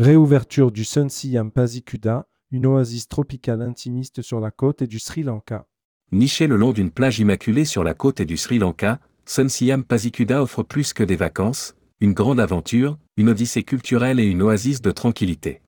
Réouverture du Sun Siam Pasikuda, une oasis tropicale intimiste sur la côte et du Sri Lanka. Niché le long d'une plage immaculée sur la côte et du Sri Lanka, Sun Siam Pasikuda offre plus que des vacances, une grande aventure, une odyssée culturelle et une oasis de tranquillité.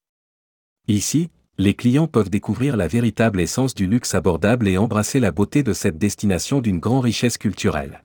Ici, les clients peuvent découvrir la véritable essence du luxe abordable et embrasser la beauté de cette destination d'une grande richesse culturelle.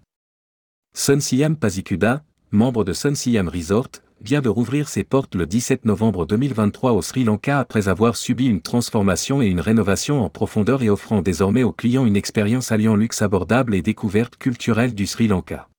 Sun Siam Pasikuda, membre de Sun Siam Resort, vient de rouvrir ses portes le 17 novembre 2023 au Sri Lanka après avoir subi une transformation et une rénovation en profondeur et offrant désormais aux clients une expérience alliant luxe abordable et découverte culturelle du Sri Lanka.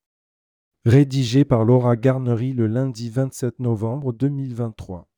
Rédigé par Laura Garnery le lundi 27 novembre 2023.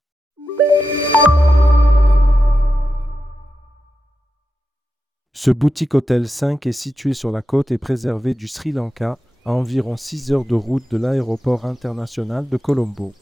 Ce boutique hôtel 5 est situé sur la côte et préservé du Sri Lanka, à environ 6 heures de route de l'aéroport international de Colombo.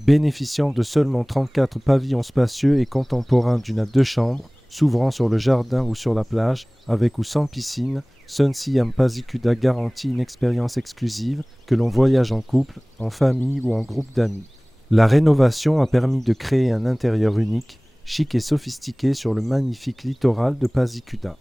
Bénéficiant de seulement 34 pavillons spacieux et contemporains d'une à deux chambres, s'ouvrant sur le jardin ou sur la plage, avec ou sans piscine, Sun Siam Pasikuda garantit une expérience exclusive que l'on voyage en couple, en famille ou en groupe d'amis. La rénovation a permis de créer un intérieur unique, chic et sophistiqué sur le magnifique littoral de Pasikuda.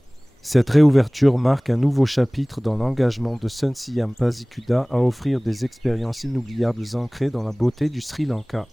Cette réouverture marque un nouveau chapitre dans l'engagement de Sun Siam Pasikuda à offrir des expériences inoubliables ancrées dans la beauté du Sri Lanka.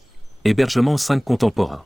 Hébergement 5 contemporain.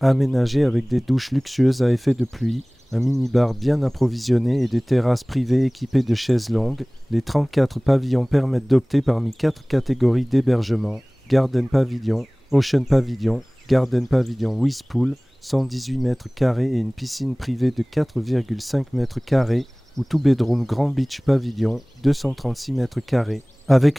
Aménagé avec des douches luxueuses à effet de pluie, un minibar bien approvisionné et des terrasses privées équipées de chaises longues, les 34 pavillons permettent d'opter parmi quatre catégories d'hébergement Garden Pavilion, Ocean Pavilion, Garden Pavilion with Pool, 118 mètres carrés et une piscine privée de 4,5 mètres carrés ou Two Bedroom Grand Beach Pavilion, 236 mètres carrés, avec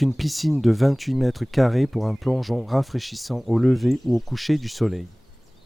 une piscine de 28 mètres carrés pour un plongeon rafraîchissant au lever ou au coucher du soleil.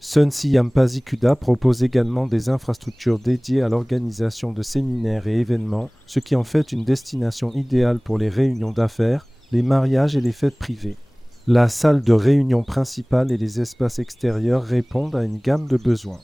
Sun Siam propose également des infrastructures dédiées à l'organisation de séminaires et événements, ce qui en fait une destination idéale pour les réunions d'affaires, les mariages et les fêtes privées. La salle de réunion principale et les espaces extérieurs répondent à une gamme de besoins.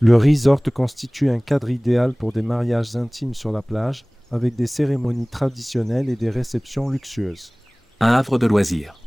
Le resort constitue un cadre idéal pour des mariages intimes sur la plage, avec des cérémonies traditionnelles et des réceptions luxueuses. Un havre de loisirs.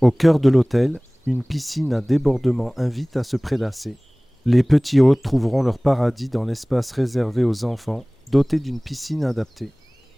Au cœur de l'hôtel, une piscine à débordement invite à se prélasser. Les petits hôtes trouveront leur paradis dans l'espace réservé aux enfants, doté d'une piscine adaptée.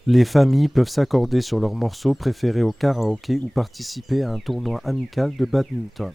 Les familles peuvent s'accorder sur leurs morceaux préférés au karaoké ou participer à un tournoi amical de badminton.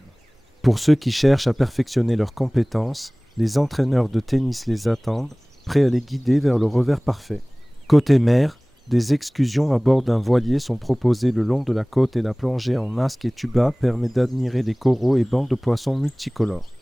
Pour ceux qui cherchent à perfectionner leurs compétences, les entraîneurs de tennis les attendent, prêts à les guider vers le revers parfait. Côté mer, des excursions à bord d'un voilier sont proposées le long de la côte et la plongée en masque et tuba permet d'admirer les coraux et bancs de poissons multicolores.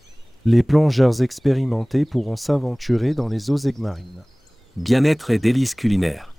Les plongeurs expérimentés pourront s'aventurer dans les eaux marines. Bien-être et délices culinaires.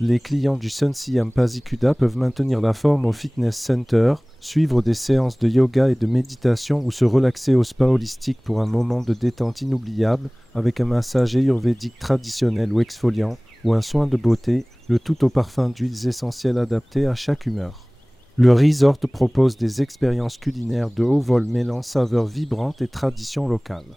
Les clients du Sun Siam Pasikuda peuvent maintenir la forme au fitness center, suivre des séances de yoga et de méditation ou se relaxer au spa holistique pour un moment de détente inoubliable avec un massage ayurvédique traditionnel ou exfoliant ou un soin de beauté, le tout au parfum d'huiles essentielles adaptées à chaque humeur. Le resort propose des expériences culinaires de haut vol mêlant saveurs vibrantes et traditions locales.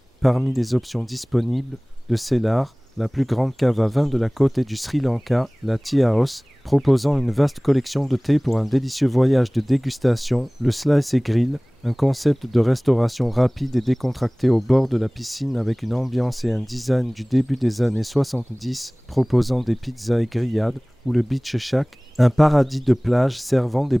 Parmi les options disponibles, le Cellar, la plus grande cave à vin de la côte du Sri Lanka, la Tea House, proposant une vaste collection de thé pour un délicieux voyage de dégustation, le Slice et Grill, un concept de restauration rapide et décontracté au bord de la piscine avec une ambiance et un design du début des années 70 proposant des pizzas et grillades, ou le Beach Shack, un paradis de plage servant des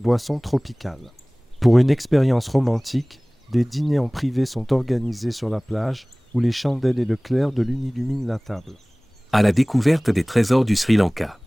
boissons tropicales. Pour une expérience romantique, des dîners en privé sont organisés sur la plage, où les chandelles et le clair de lune illuminent la table à la découverte des trésors du Sri Lanka.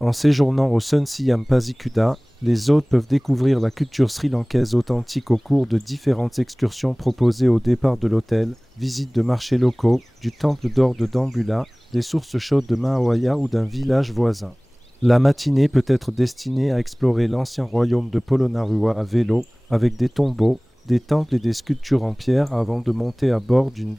En séjournant au Sun Siam Pasikuda, les hôtes peuvent découvrir la culture sri-lankaise authentique au cours de différentes excursions proposées au départ de l'hôtel, visite de marchés locaux, du temple d'or de Dambula, des sources chaudes de Mahawaya ou d'un village voisin. La matinée peut être destinée à explorer l'ancien royaume de Polonnaruwa à vélo, avec des tombeaux, des temples et des sculptures en pierre avant de monter à bord d'une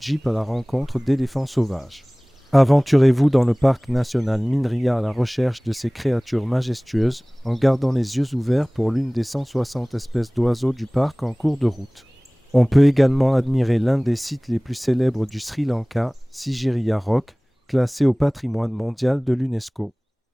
jeep à la rencontre d'éléphants sauvages. Aventurez-vous dans le parc national Minria à la recherche de ces créatures majestueuses en gardant les yeux ouverts pour l'une des 160 espèces d'oiseaux du parc en cours de route. On peut également admirer l'un des sites les plus célèbres du Sri Lanka, Sigiriya Rock, classé au patrimoine mondial de l'UNESCO.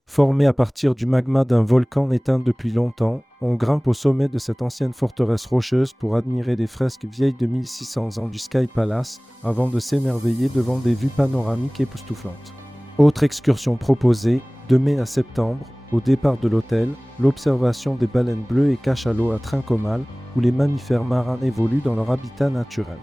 Formé à partir du magma d'un volcan éteint depuis longtemps, On grimpe au sommet de cette ancienne forteresse rocheuse pour admirer les fresques vieilles de 1600 ans du Sky Palace avant de s'émerveiller devant des vues panoramiques époustouflantes. Autre excursion proposée, de mai à septembre, au départ de l'hôtel, l'observation des baleines bleues et cachalots à Trincomal, où les mammifères marins évoluent dans leur habitat naturel.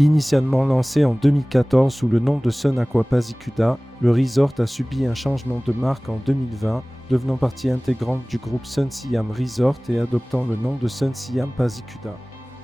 Initialement lancé en 2014 sous le nom de Sun Aqua Pasicuda, le resort a subi un changement de marque en 2020, devenant partie intégrante du groupe Sun Siam Resort et adoptant le nom de Sun Siam Pasicuda.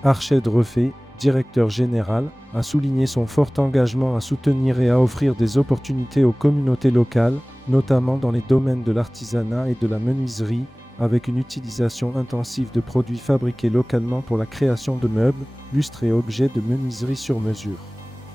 Arched Refait, directeur général, a souligné son fort engagement à soutenir et à offrir des opportunités aux communautés locales, notamment dans les domaines de l'artisanat et de la menuiserie, avec une utilisation intensive de produits fabriqués localement pour la création de meubles, lustres et objets de menuiserie sur mesure.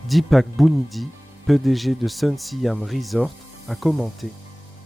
Deepak Bunidi, PDG de Sun Siam Resort, a commenté.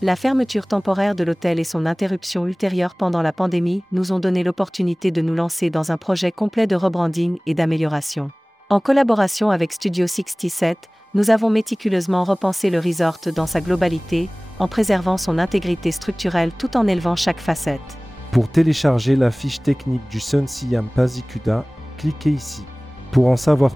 La fermeture temporaire de l'hôtel et son interruption ultérieure pendant la pandémie nous ont donné l'opportunité de nous lancer dans un projet complet de rebranding et d'amélioration. En collaboration avec Studio 67, nous avons méticuleusement repensé le resort dans sa globalité, en préservant son intégrité structurelle tout en élevant chaque facette. Pour télécharger la fiche technique du Sun Siam Pasikuda, cliquez ici. Pour en savoir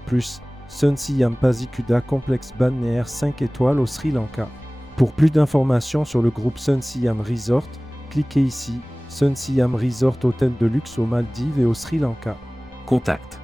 plus, Sun Siam Pasikuda complexe balnéaire 5 étoiles au Sri Lanka. Pour plus d'informations sur le groupe Sun Siam Resort, cliquez ici. Sun Siam Resort hôtel de luxe aux Maldives et au Sri Lanka. Contact.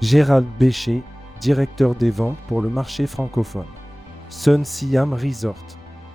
Gérald Bécher, directeur des ventes pour le marché francophone. Sun Siam Resort.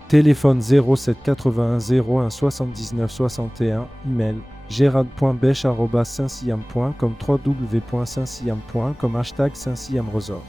Téléphone 07 81 01 79 61, email gérald.bech.saint-siam.com www.saint-siam.com hashtag Saint-Siam Resort.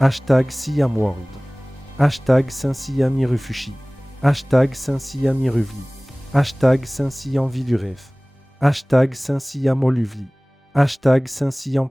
Hashtag Siam World. Hashtag Saint-Siam Irufushi. Hashtag Saint-Siam. Hashtag Saint-Siam. Hashtag Saint-Siam. Hashtag Saint-Siam.